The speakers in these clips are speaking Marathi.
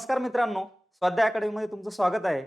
नमस्कार मित्रांनो स्वाध्याय अकॅडमीमध्ये तुमचं स्वागत आहे.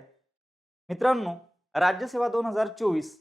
मित्रांनो राज्यसेवा दोन हजार चोवीस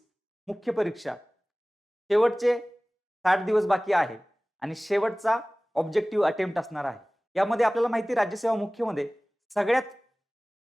मुख्य परीक्षा शेवटचे साठ दिवस बाकी आहे आणि शेवटचा ऑब्जेक्टिव्ह अटेम्प्ट असणार आहे. यामध्ये आपल्याला माहिती आहे, राज्यसेवा मुख्यमध्ये सगळ्यात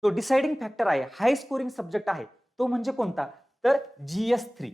तो डिसाइडिंग फॅक्टर आहे हाय स्कोरिंग सब्जेक्ट आहे तो म्हणजे कोणता? तर जी एस थ्री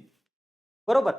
बरोबर?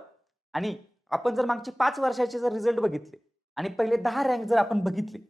आणि आपण जर मागचे पाच वर्षाचे जर रिझल्ट बघितले आणि पहिले दहा रँक जर आपण बघितले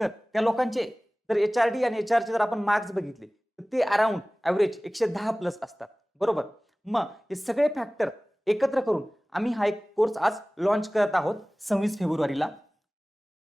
तर त्या लोकांचे जर एच आर डी आणि एच आरचे जर आपण मार्क्स बघितले तर ते अराउंड ॲव्हरेज एकशे दहा प्लस असतात. बरोबर? मग हे सगळे फॅक्टर एकत्र करून आम्ही हा एक कोर्स आज लॉन्च करत आहोत सव्वीस फेब्रुवारीला.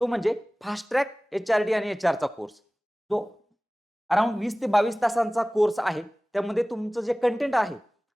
तो म्हणजे fast track H R D आणि एच आरचा कोर्स जो अराउंड वीस ते बावीस तासांचा कोर्स आहे. त्यामध्ये तुमचं जे कंटेंट आहे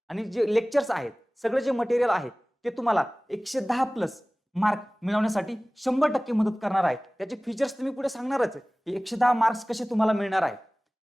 आणि जे लेक्चर्स आहेत सगळं जे मटेरियल आहे ते तुम्हाला एकशे दहा प्लस मार्क मिळवण्यासाठी शंभर टक्के मदत करणार आहे त्याचे फीचर्स तुम्ही पुढे सांगणारच आहे. की एकशे दहा मार्क्स कसे तुम्हाला मिळणार आहे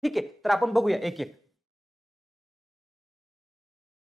ठीक आहे तर आपण बघूया एक एक.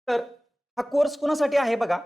तर हा कोर्स कोणासाठी आहे बघा?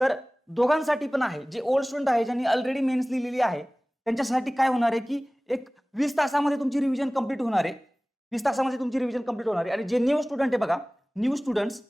तर दोघांसाठी पण आहे. जे ओल्ड स्टुडंट आहे ज्यांनी ऑलरेडी मेन्स लिहिलेली आहे त्यांच्यासाठी काय होणार आहे की एक वीस तासामध्ये तुमची रिव्हिजन कंप्लीट होणार आहे. वीस तासामध्ये तुमची रिव्हिजन कंप्लीट होणार आहे. आणि जे न्यू स्टुडंट आहे बघा न्यू स्टुडंट्स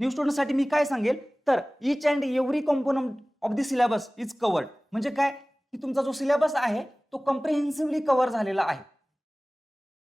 न्यू स्टुडंटसाठी मी काय सांगेल? तर each and every component of the syllabus is covered म्हणजे काय? की तुमचा जो सिलेबस आहे तो कम्प्रिहेन्सिव्हली कव्हर झालेला आहे.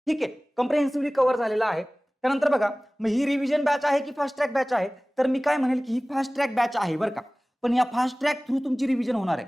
ठीक आहे? कम्प्रिहेन्सिव्हली कव्हर झालेला आहे. त्यानंतर बघा मग ही रिव्हिजन बॅच आहे की फास्ट ट्रॅक बॅच आहे? तर मी काय म्हणेल की ही फास्ट ट्रॅक बॅच आहे बरं का. पण या फास्ट ट्रॅक थ्रू तुमची रिव्हिजन होणार आहे.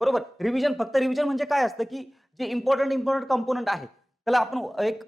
बरोबर? रिव्हिजन फक्त रिव्हिजन म्हणजे काय असतं की जे इम्पॉर्टंट इम्पॉर्टंट कंपोनंट आहे त्याला आपण एक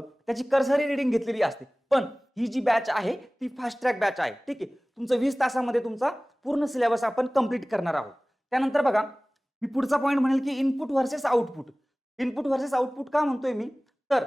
त्याची कर्सरी रिडिंग घेतलेली असते. पण ही जी बॅच आहे ती फास्ट ट्रॅक बॅच आहे. ठीक आहे? तुमचं वीस तासामध्ये तुमचा पूर्ण सिलेबस आपण कंप्लीट करणार आहोत. त्यानंतर बघा मी पुढचा पॉईंट म्हणेल की input versus output input versus output का म्हणतोय मी? तर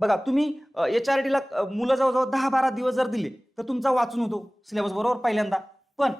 बघा तुम्ही एच आर डीला मुलं जवळजवळ दहा बारा दिवस जर दिले तर तुमचा वाचून होतो सिलेबस बरोबर पहिल्यांदा. पण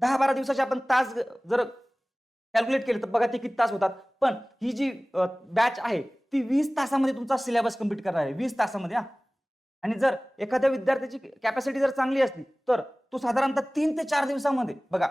दहा बारा दिवसाचे आपण तास जर कॅल्क्युलेट केले तर बघा ते किती तास होतात. पण ही जी बॅच आहे ती वीस तासामध्ये तुमचा सिलेबस कंप्लीट करणार आहे. वीस तासामध्ये हा. आणि जर एखाद्या विद्यार्थ्याची कॅपॅसिटी जर चांगली असली तर तो साधारणतः तीन ते चार दिवसामध्ये बघा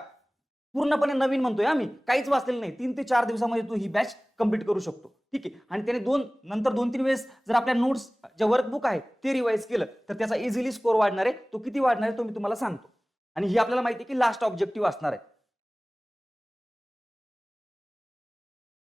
पूर्णपणे नवीन म्हणतोय आम्ही काहीच वाचलेलं नाही. तीन ते चार दिवसामध्ये तू ही बॅच कंप्लीट करू शकतो. ठीक आहे? आणि त्याने दोन नंतर दोन तीन वेळेस जर आपल्या नोट्स जे वर्कबुक आहे ते रिवाईज केलं तर त्याचा इझिली स्कोर वाढणार आहे. तो किती वाढणार आहे तो मी तुम्हाला सांगतो. आणि ही आपल्याला माहिती आहे की लास्ट ऑब्जेक्टिव्ह असणार आहे.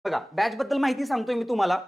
बघा बॅच बद्दल माहिती सांगतोय मी तुम्हाला.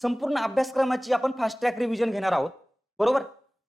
संपूर्ण अभ्यासक्रमाची आपण फास्ट ट्रॅक रिव्हिजन घेणार आहोत. बरोबर?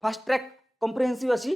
फास्ट ट्रॅक कॉम्प्रिहेन्सिव्ह अशी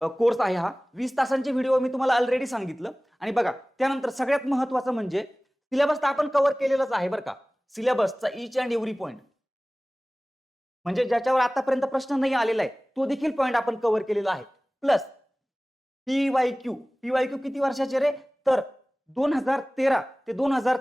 कोर्स आहे हा. वीस तासांचे व्हिडिओ मी तुम्हाला ऑलरेडी सांगितलं. आणि बघा त्यानंतर सगळ्यात महत्वाचं म्हणजे सिलेबस तर आपण कव्हर केलेलाच आहे बरं का. सिलेबसचा इच अँड एव्हरी पॉईंट म्हणजे ज्याच्यावर आतापर्यंत प्रश्न नाही आलेला आहे तो देखील पॉईंट आपण कव्हर केलेला आहे. Plus P Y Q P Y Q किती वर्षाचे रे? तर दोन हजार तेरा ते दोन हजार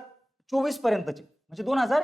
चोवीस पर्यंतचे म्हणजे दोन हजार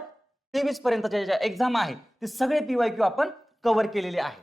तेवीस पर्यंतच्या ज्या एक्झाम आहे ते सगळे पीवाय क्यू आपण कव्हर केलेले आहे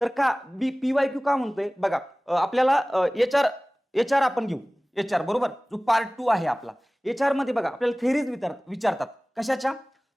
तर का बी पी वाय क्यू का म्हणतोय? बघा आपल्याला एच आर एच आर आपण घेऊ. एच आर बरोबर? जो पार्ट टू आहे आपला. एच आरमध्ये बघा आपल्याला थेरीज विचारतात. कशाच्या?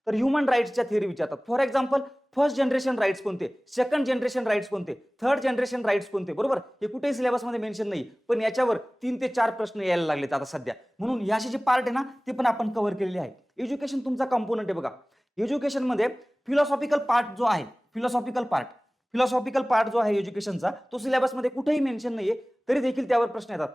तर ह्युमन राईट्सच्या थेरी विचारतात. For example first generation rights कोणते? सेकंड जनरेशन राईट्स कोणते? थर्ड जनरेशन राईट्स कोणते? बरोबर? हे कुठेही सिलेबसमध्ये मेन्शन नाही. पण याच्यावर तीन ते चार प्रश्न यायला लागलेत आता सध्या. म्हणून याचे जे पार्ट आहे ना ते पण आपण कव्हर केलेले आहे. एज्युकेशन तुमचा कंपोनंट आहे बघा. एज्युकेशनमध्ये फिलॉसॉफिकल पार्ट जो आहे फिलॉसॉफिकल पार्ट फिलॉसॉफिकल पार्ट जो आहे एज्युकेशनचा तो सिलेबसमध्ये कुठेही मेन्शन नाहीये. तरी देखील त्यावर प्रश्न येतात.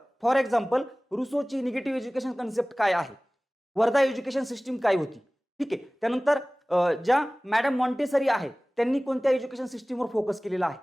फॉर एक्झाम्पल रुसोची निगेटिव्ह एज्युकेशन कन्सेप्ट काय आहे? वर्धा एज्युकेशन सिस्टीम काय होती? ठीक आहे. त्यानंतर ज्या मॅडम मॉन्टेसरी आहे त्यांनी कोणत्या एज्युकेशन सिस्टीमवर फोकस केलेला आहे?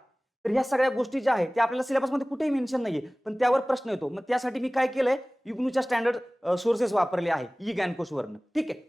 तर ह्या सगळ्या गोष्टी ज्या आहेत त्या आपल्याला सिलेबसमध्ये कुठेही मेन्शन नाहीये पण त्यावर प्रश्न येतो. मग त्यासाठी मी काय केलंय? युग्नूच्या स्टँडर्ड सोर्सेस वापरले आहे ई गॅनकोसवरनं ठीक आहे.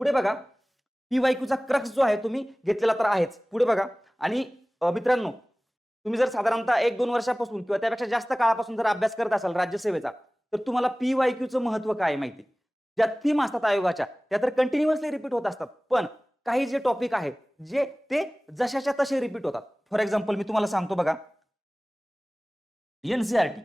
पुढे बघा. पी वायक्यूचा क्रक्स जो आहे तुम्ही घेतलेला तर आहेच. पुढे बघा. आणि मित्रांनो तुम्ही जर साधारणतः एक दोन वर्षापासून किंवा त्यापेक्षा जास्त काळापासून जर अभ्यास करत असाल राज्यसेवेचा तर तुम्हाला पी वायक्यूचं महत्त्व काय आहे माहिती ज्या थीम असतात आयोगाच्या त्या तर कंटिन्युअसली रिपीट होत असतात. पण काही जे टॉपिक आहेत जे ते जशाच्या तसे रिपीट होतात. फॉर एक्झाम्पल मी तुम्हाला सांगतो बघा. एनसीआरटी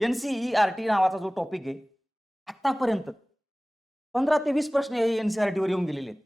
एनसीईआरटी नावाचा जो टॉपिक आहे आतापर्यंत पंधरा ते वीस प्रश्न हे एनसीआरटी वर येऊन गेलेले आहेत.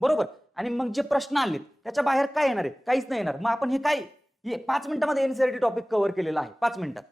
बरोबर? आणि मग जे प्रश्न आले त्याच्या बाहेर काय येणार आहे? काहीच नाही येणार. मग आपण हे काय हे पाच मिनिटामध्ये एनसीआरटी टॉपिक कव्हर केलेला आहे. पाच मिनिटात.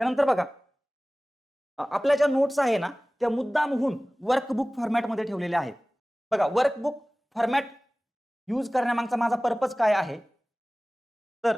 त्यानंतर बघा आपल्या ज्या नोट्स आहे ना त्या मुद्दामहून वर्कबुक फॉर्मॅटमध्ये ठेवलेल्या आहेत. बघा वर्कबुक फॉर्मॅट यूज करण्यामागचा माझा पर्पज काय आहे? तर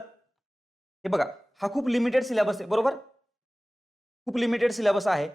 हे बघा हा खूप लिमिटेड सिलेबस आहे बरोबर? खूप लिमिटेड सिलेबस आहे.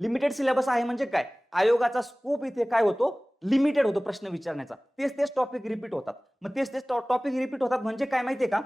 लिमिटेड सिलेबस आहे म्हणजे काय? आयोगाचा स्कोप इथे काय होतो? लिमिटेड होतो प्रश्न विचारण्याचा. तेच तेच टॉपिक रिपीट होतात. मग तेच तेच टॉपिक रिपीट होतात म्हणजे काय माहितीये का?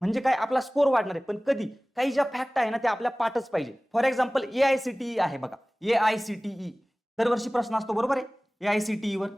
म्हणजे काय आपला स्कोर वाढणार आहे. पण कधी? काही ज्या फॅक्ट आहे ना त्या आपल्या पाठच पाहिजे. For example A I C T E आहे बघा. A I C T E दरवर्षी प्रश्न असतो बरोबर आहे? ए आय सी टी वर.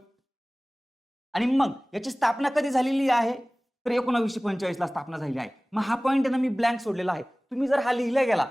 आणि मग याची स्थापना कधी झालेली आहे? तर एकोणावीसशे पंचेचाळीस ला स्थापना झालेली आहे. मग हा पॉईंट ना मी ब्लँक सोडलेला आहे. तुम्ही जर हा लिहिला गेला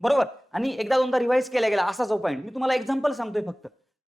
बरोबर? आणि एकदा दोनदा रिवाईज केला गेला असा जो पॉईंट मी तुम्हाला एक्झाम्पल सांगतोय फक्त.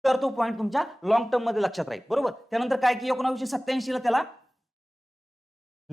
तर तो पॉईंट तुमच्या लॉंग टर्ममध्ये लक्षात राहील बरोबर? त्यानंतर काय की एकोणावीसशे सत्याऐंशी ला त्याला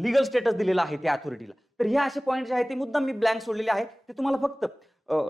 लिगल स्टेटस दिलेला आहे त्या अथॉरिटीला तर हे असे पॉईंट जे आहेत ते मुद्दाम मी ब्लँक सोडलेले आहे ते तुम्हाला फक्त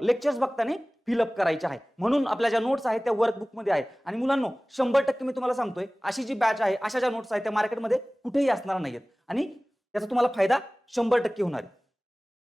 लेक्चर्स बघताना फिलअप करायचे आहे. म्हणून आपल्या ज्या नोट्स आहेत त्या वर्कबुकमध्ये आहेत. आणि मुलांनो शंभर टक्के मी तुम्हाला सांगतोय अशी जी बॅच आहे अशा ज्या नोट्स आहेत त्या मार्केटमध्ये कुठेही असणार नाहीत आणि त्याचा तुम्हाला फायदा शंभर टक्के होणार आहे.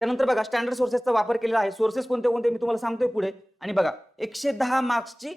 त्यानंतर बघा स्टँडर्ड सोर्सेसचा वापर केलेला आहे. सोर्सेस कोणते कोणते मी तुम्हाला सांगतोय पुढे. आणि बघा एकशे दहा मार्क्सची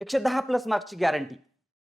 एकशे दहा प्लस मार्क्सची गॅरंटी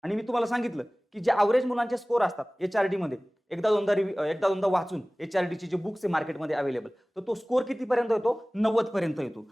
आणि मी तुम्हाला सांगितलं की जे अवरेज मुलांचे स्कोर असतात एच आर डी मध्ये एकदा दोनदा रिव्ह एकदा दोनदा वाचून एच आर डीचे जे बुक्स आहे मार्केटमध्ये अवेलेबल तर तो स्कोर कितीपर्यंत येतो? नव्वद पर्यंत येतो.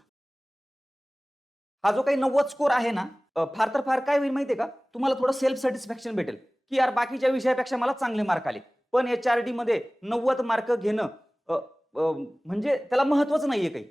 हा जो काही नव्वद स्कोर आहे ना फार तर फार काय होईल माहितीये का? तुम्हाला थोडं सेल्फ सॅटिस्फॅक्शन भेटेल. की यार बाकीच्या विषयापेक्षा मला चांगले मार्क आले. पण एच आर डी मध्ये नव्वद मार्क घेणं म्हणजे त्याला महत्वच नाहीये काही.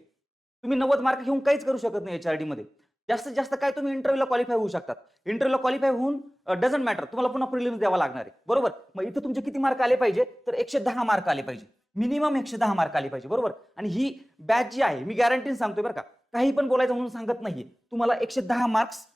तुम्ही नव्वद मार्क घेऊन काहीच करू शकत नाही एच आर डी मध्ये. जास्तीत जास्त काय तुम्ही इंटरव्ह्यूला क्वालिफाय होऊ शकतात. इंटरव्ह्यूला क्वालिफाय होऊन डझंट मॅटर तुम्हाला पुन्हा प्रिलिम्स द्यावा लागणार आहे. बरोबर? मग इथं तुमचे किती मार्क आले पाहिजे? तर एकशे दहा मार्क आले पाहिजे. मिनिमम एकशे दहा मार्क आले पाहिजे. बरोबर? आणि ही बॅच जी आहे मी गॅरंटीन सांगतोय बरं का. काही पण बोलायचं म्हणून सांगत नाहीये. तुम्हाला एकशे दहा मार्क्स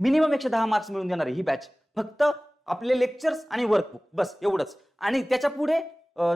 मिनिमम एकशे दहा मार्क्स मिळून देणार आहे ही बॅच फक्त आपले लेक्चर्स आणि वर्कबुक बस एवढंच. आणि त्याच्या पुढे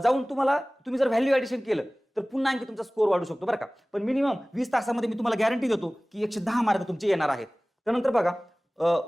जाऊन तुम्हाला तुम्ही जर व्हॅल्यू ऍडिशन केलं तर पुन्हा आणखी तुमचा स्कोर वाढू शकतो बरं का? पण मिनिमम वीस तासामध्ये मी तुम्हाला गॅरंटी देतो की एकशे दहा मार्क तुमचे येणार आहेत. त्यानंतर बघा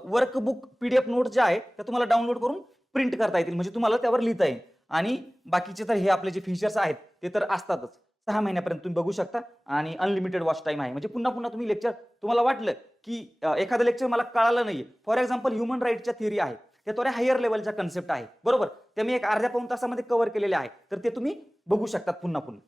वर्कबुक पीडीएफ नोट ज्या आहे त्या तुम्हाला डाउनलोड करून प्रिंट करता येतील. म्हणजे तुम्हाला त्यावर लिहिता येईल. आणि बाकीचे तर हे आपले जे फीचर्स आहेत ते तर असतातच. सहा महिन्यापर्यंत तुम्ही बघू शकता आणि अनलिमिटेड वॉच टाइम आहे. म्हणजे पुन्हा पुन्हा तुम्ही लेक्चर तुम्हाला वाटलं की एखादं लेक्चर मला कळालं नाहीये. फॉर एक्झाम्पल ह्युमन राईटच्या थिअरी आहे. त्या थोड्या हायर लेवलच्या कन्सेप्ट आहे. बरोबर? ते मी एक अर्ध्या पाऊन तासामध्ये कव्हर केलेले आहे. तर ते तुम्ही बघू शकतात पुन्हा पुन्हा.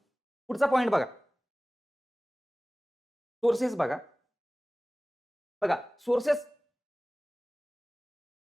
पुढचा पॉईंट बघा. सोर्सेस बघा. बघा सोर्सेस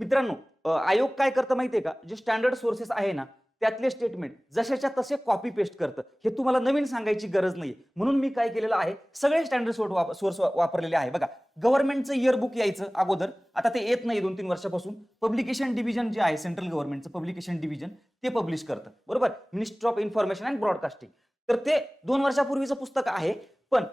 मित्रांनो आयोग काय करतं माहितीये का? जे स्टँडर्ड सोर्सेस आहे ना त्यातले स्टेटमेंट जशाच्या तसे कॉपी पेस्ट करतं. हे तुम्हाला नवीन सांगायची गरज नाही म्हणून मी काय केलेलं आहे सगळे स्टँडर्ड सोर्स सोर्स वापरलेले आहे. बघा गव्हर्नमेंटचं इयरबुक यायचं अगोदर. आता ते येत नाही दोन तीन वर्षापासून. पब्लिकेशन डिव्हिजन जे आहे सेंट्रल गव्हर्नमेंटचं पब्लिकेशन डिव्हिजन ते पब्लिश करतं. बरोबर? Ministry of information and broadcasting तर ते दोन वर्षापूर्वीचं पुस्तक आहे पण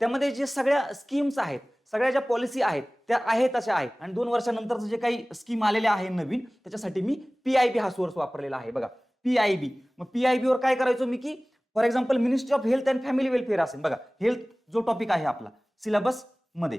त्यामध्ये जे सगळ्या स्कीम्स आहेत सगळ्या ज्या पॉलिसी आहेत त्या आहेत तशा आहेत. आणि दोन वर्षानंतरचं जे काही स्कीम आलेल्या आहे नवीन त्याच्यासाठी मी पी आय बी हा सोर्स वापरलेला आहे. बघा पी आय बी मग पीआयबी वर काय करायचो मी की for example ministry of health and family welfare असेल. बघा हेल्थ जो टॉपिक आहे आपला सिलेबसमध्ये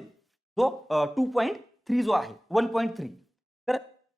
जो टू पॉईंट थ्री जो आहे one point three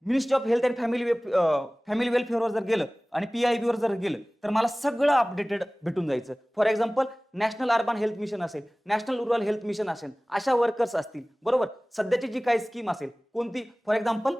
ministry of health and family family वेलफेअरवर जर गेलं आणि पी आय वर जर गेलं तर मला सगळं अपडेटेड भेटून जायचं. For example national urban health mission असेल नॅशनल रुरल हेल्थ मिशन असेल अशा वर्कर्स असतील बरोबर? सध्याची जी काही स्कीम असेल कोणती? For example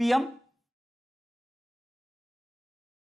PM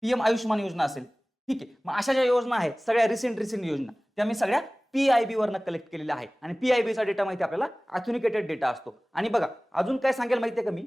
PM Ayushman Yojana असेल. ठीक आहे. मग अशा ज्या योजना आहेत सगळ्या रिसेंट रिसेंट योजना त्या मी सगळ्या पी आय बी वरनं कलेक्ट केलेल्या आहे आणि पीआयबीचा डेटा माहिती आपल्याला अथुनिकेटेड डेटा असतो. आणि बघा अजून काय सांगेल माहितीये का मी?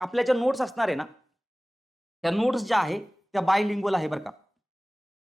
आपल्या ज्या नोट्स असणार आहे ना त्या नोट्स ज्या आहे त्या बायलिंग्वल आहे बरं का.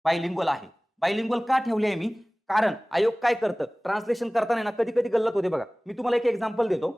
बायलिंग्वल आहे. बायलिंग्वल का ठेवले आहे मी? कारण आयोग काय करतं? ट्रान्सलेशन करताना ना कधी कधी गल्लत होते बघा. मी तुम्हाला एक एक्झाम्पल देतो.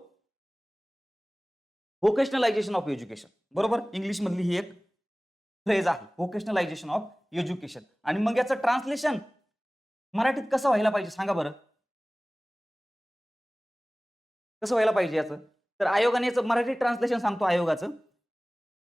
व्होकेशनलायझेशन ऑफ एज्युकेशन बरोबर? इंग्लिश मधली ही एक फ्रेज आहे. व्होकेशनलायझेशन ऑफ एज्युकेशन आणि मग याचं ट्रान्सलेशन मराठीत कसं व्हायला पाहिजे? सांगा बरं. कसं व्हायला पाहिजे याचं? तर आयोगाने याचं मराठी ट्रान्सलेशन सांगतो आयोगाचं.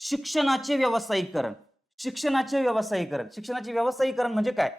शिक्षणाचे व्यावसायिकरण. शिक्षणाचे व्यावसायिकरण. शिक्षणाचे व्यावसायिकरण म्हणजे काय?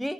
की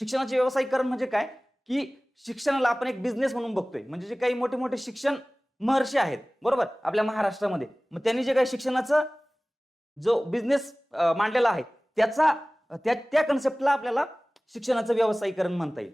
शिक्षणाचे व्यावसायिकरण म्हणजे काय? की शिक्षणाला आपण एक बिझनेस म्हणून बघतोय. म्हणजे जे काही मोठे मोठे शिक्षण महर्षी आहेत. बरोबर? आपल्या महाराष्ट्रामध्ये. मग त्यांनी जे काही शिक्षणाचं जो बिझनेस मांडलेला आहे त्याचा त्या त्या कन्सेप्टला आपल्याला शिक्षणाचं व्यवसायीकरण म्हणता येईल.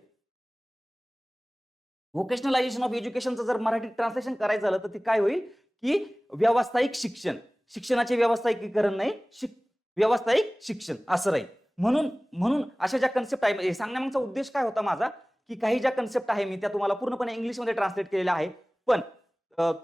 व्होकेशनलायझेशन ऑफ एज्युकेशनचं जर मराठी ट्रान्सलेशन करायचं झालं तर ते काय होईल? की व्यावसायिक शिक्षण. शिक्षणाचे व्यावसायिकीकरण नाही शिक व्यावसायिक शिक्षण असं राहील. म्हणून म्हणून अशा ज्या कन्सेप्ट आहे सांगण्यामागचा उद्देश काय होता माझा? की काही ज्या कन्सेप्ट आहे मी त्या तुम्हाला पूर्णपणे इंग्लिशमध्ये ट्रान्सलेट केलेल्या आहे. पण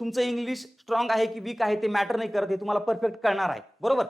तुमचं इंग्लिश स्ट्रॉंग आहे की वीक आहे ते मॅटर नाही करत हे तुम्हाला परफेक्ट कळणार आहे. बरोबर?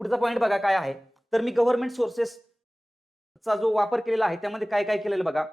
पुढचा पॉईंट बघा काय आहे. तर मी गव्हर्नमेंट सोर्सेसचा जो वापर केलेला आहे त्यामध्ये काय काय केलेलं बघा?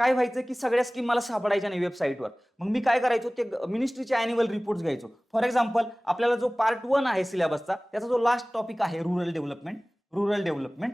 काय व्हायचं की सगळ्या स्कीम मला सापडायच्या नाही वेबसाईटवर मग मी काय करायचो ते मिनिस्ट्रीचे अॅन्युअल रिपोर्ट्स घ्यायचो. फॉर एक्झाम्पल आपल्याला जो पार्ट वन आहे सिलेबसचा त्याचा जो लास्ट टॉपिक आहे रुरल डेव्हलपमेंट रुरल डेव्हलपमेंट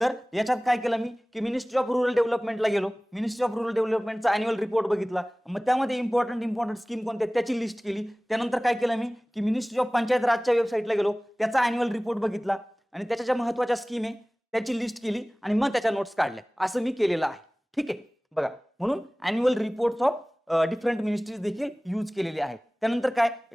तर याच्यात काय केलं मी की मिनिस्ट्री ऑफ रुरल डेव्हलपमेंटला गेलो. मिनिस्ट्री ऑफ रुरल डेव्हलपमेंटचा अॅन्युअल रिपोर्ट बघितला. मग त्यामध्ये इम्पॉर्टंट इम्पॉर्टंट स्कीम कोणत्या त्याची लिस्ट केली. त्यानंतर काय केलं मी की मिनिस्ट्री ऑफ पंचायत राजच्या वेबसाईटला गेलो. त्याचा अॅन्युअल रिपोर्ट बघितला. आणि त्याच्या ज्या महत्त्वाच्या स्कीम आहे त्याची लिस्ट केली. आणि मग त्याच्या नोट्स काढल्या. असं मी केलेलं आहे. ठीक आहे? बघा म्हणून annual reports of different ministries देखील यूज केलेली आहे त्यानंतर काय?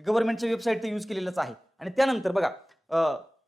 गव्हर्नमेंटच्या वेबसाईट तर यूज केलेलंच आहे. आणि त्यानंतर बघा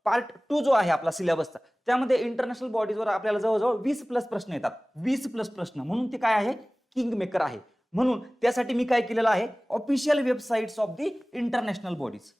पार्ट टू जो आहे आपला सिलेबसचा त्यामध्ये इंटरनॅशनल बॉडीजवर आपल्याला जवळजवळ वीस प्लस प्रश्न येतात. वीस प्लस प्रश्न. म्हणून ते काय आहे? किंग मेकर आहे. म्हणून त्यासाठी मी काय केलेलं आहे? Official websites of the international bodies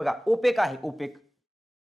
बघा ओपेक आहे ओपेक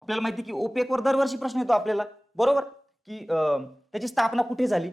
आपल्याला माहिती की ओपेकवर दरवर्षी प्रश्न येतो आपल्याला. बरोबर? की त्याची स्थापना कुठे झाली?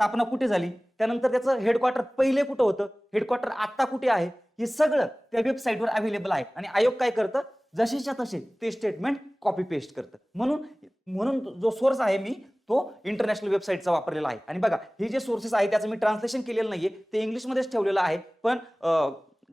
स्थापना कुठे झाली? त्यानंतर त्याचं हेडक्वार्टर पहिले कुठं होतं? हेडक्वार्टर आता कुठे आहे? हे सगळं त्या वेबसाईटवर अवेलेबल आहे. आणि आयोग काय करतं? जसेच्या तसे ते स्टेटमेंट कॉपी पेस्ट करतं. म्हणून म्हणून जो सोर्स आहे मी तो इंटरनॅशनल वेबसाईटचा वापरलेला आहे. आणि बघा हे जे सोर्सेस आहे त्याचं मी ट्रान्सलेशन केलेलं नाहीये. ते इंग्लिशमध्येच ठेवलेलं आहे. पण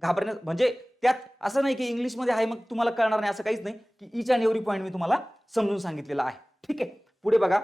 घाबरण्या म्हणजे त्यात असं नाही की इंग्लिशमध्ये आहे मग तुम्हाला कळणार नाही असं काहीच नाही. की इच अँड एव्हरी पॉईंट मी तुम्हाला समजून सांगितलेला आहे. ठीक आहे. पुढे बघा.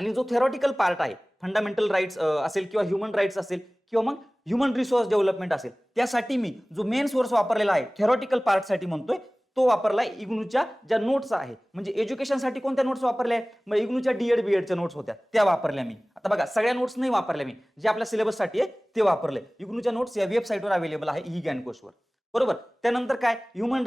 आणि जो थेरॉटिकल पार्ट आहे फंडामेंटल राईट्स असेल किंवा ह्युमन राईट्स असेल किंवा मग ह्युमन रिसोर्स डेव्हलपमेंट असेल त्यासाठी मी जो मेन सोर्स वापरलेला आहे थेरॉटिकल पार्टसाठी म्हणतोय तो वापरलाय इग्नूच्या ज्या नोट्स आहे. म्हणजे एज्युकेशनसाठी कोणत्या नोट्स वापरल्या आहेत? मग इग्नूच्या डीएड बीएडच्या नोट्स होत्या. त्या वापरल्या मी. आता बघा सगळ्या नोट्स नाही वापरल्या मी. जे आपल्या सिलेबससाठी आहे ते वापरले. इग्नूच्या नोट्स या वेबसाईटवर अवेलेबल आहे ई ज्ञान कोर्सवर बरोबर? त्यानंतर काय? ह्युमन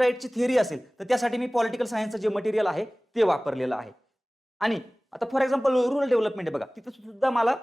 राईटची थिअरी असेल तर त्यासाठी मी पॉलिटिकल सायन्सचं जे मटेरियल आहे ते वापरलेलं आहे. आणि आता फॉर एक्झाम्पल रुरल डेव्हलपमेंट आहे बघा. तिथं सुद्धा मला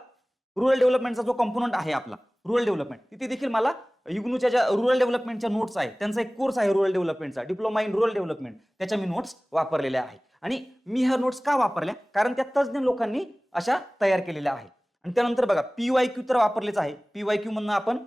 रुरल डेव्हलपमेंटचा जो कंपोनंट आहे आपला रुरल डेव्हलपमेंट तिथे देखील मला युग्नूच्या ज्या रुरल डेव्हलपमेंटच्या नोट्स आहे त्यांचा एक कोर्स आहे रुरल डेव्हलपमेंटचा डिप्लोमा इन रुरल डेव्हलपमेंट त्याच्या मी नोट्स वापरलेल्या आहे आणि मी ह्या नोट्स का वापरल्या? कारण त्या तज्ज्ञ लोकांनी अशा तयार केलेल्या आहे आणि त्यानंतर बघा पीवाय क्यू तर वापरलेच आहे. पीवाय क्यू म्हणून आपण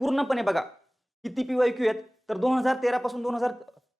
पूर्णपणे बघा किती पीवाय क्यू आहेत? तर दोन हजार तेरा पासून दोन हजार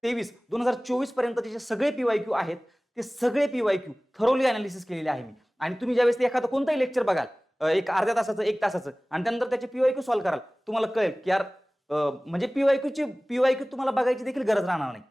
तेवीस दोन हजार चोवीस पर्यंतचे जे सगळे पीवाय क्यू आहेत. ते सगळे पीवाय क्यू थरोली अनालिसिस केलेले आहे मी. आणि तुम्ही ज्यावेळेस एखादं कोणतंही लेक्चर बघाल एक अर्ध्या तासाचं एक तासाचं आणि त्यानंतर त्याचे पीवाय क्यू सॉल्व्ह कराल तुम्हाला कळेल की यार म्हणजे पीवाय क्यूची पीवाय क्यू तुम्हाला बघायची देखील गरज राहणार नाही.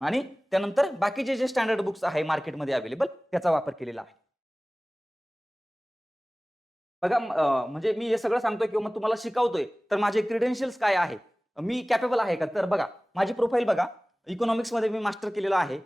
आणि त्यानंतर बाकीचे जे स्टँडर्ड बुक्स आहे मार्केटमध्ये अवेलेबल त्याचा वापर केलेला आहे. बघा म्हणजे मी हे सगळं सांगतोय किंवा मग तुम्हाला शिकवतोय तर माझे क्रिडेन्शियल्स काय आहे? मी कॅपेबल आहे का? तर बघा माझी प्रोफाईल बघा इकॉनॉमिक्समध्ये मी मास्टर केलेलं आहे.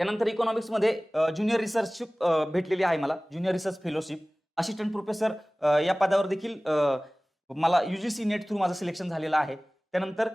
त्यानंतर इकॉनॉमिक्समध्ये ज्युनियर रिसर्चशिप भेटलेली आहे मला. Junior research fellowship assistant professor या पदावर देखील मला U G C NET through माझं सिलेक्शन झालेलं आहे. त्यानंतर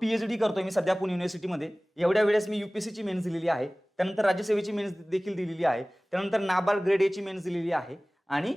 पीएच डी करतोय मी सध्या पुणे युनिव्हर्सिटीमध्ये एवढ्या वेळेस मी यू पी सीची मेन्स दिलेली आहे. त्यानंतर राज्यसेवेची मेन्स देखील दिलेली आहे. त्यानंतर नाबार्ड ग्रेड एची मेन्स दिलेली आहे. आणि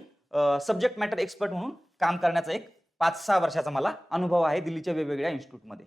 सब्जेक्ट मॅटर एक्सपर्ट म्हणून काम करण्याचा एक पाच सहा वर्षाचा मला अनुभव आहे दिल्लीच्या वेगवेगळ्या इन्स्टिट्यूटमध्ये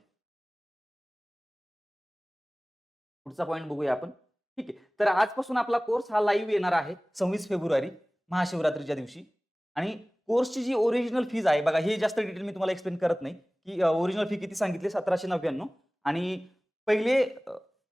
पुढचा पॉईंट बघूया आपण. ठीक आहे. तर आजपासून आपला कोर्स हा लाईव्ह येणार आहे सव्वीस फेब्रुवारी महाशिवरात्रीच्या दिवशी. आणि कोर्सची जी ओरिजिनल फीज आहे बघा हे जास्त डिटेल मी तुम्हाला एक्सप्लेन करत नाही की ओरिजिनल फी किती सांगितली? सतराशे नव्याण्णव. आणि पहिले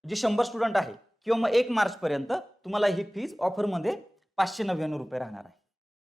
जे शंभर स्टुडंट आहे किंवा मग एक मार्चपर्यंत तुम्हाला ही फीज ऑफरमध्ये पाचशे नव्याण्णव रुपये राहणार आहे.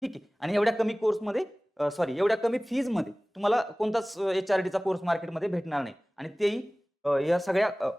ठीक आहे. आणि एवढ्या कमी कोर्समध्ये सॉरी एवढ्या कमी फीजमध्ये तुम्हाला कोणताच एच आर डीचा कोर्स मार्केटमध्ये भेटणार नाही. आणि तेही या सगळ्या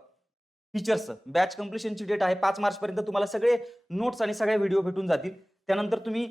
फीचर्स बॅच कम्प्लिशनची डेट आहे पाच मार्च पर्यंत तुम्हाला सगळे नोट्स आणि सगळे व्हिडिओ भेटून जातील. त्यानंतर तुम्ही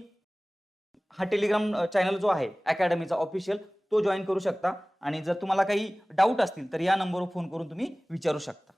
हा टेलिग्राम चॅनल जो आहे अकॅडमीचा ऑफिशियल तो जॉईन करू शकता. आणि जर तुम्हाला काही डाऊट असतील तर या नंबरवर फोन करून तुम्ही विचारू शकता.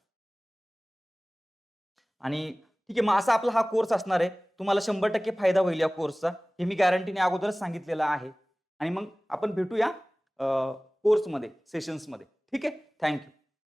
आणि ठीक आहे मग असा आपला हा कोर्स असणार आहे. तुम्हाला शंभर टक्के फायदा होईल या कोर्सचा हे मी गॅरंटीने अगोदरच सांगितलेलं आहे. आणि मग आपण भेटूया कोर्समध्ये सेशन्समध्ये ठीक आहे? थँक्यू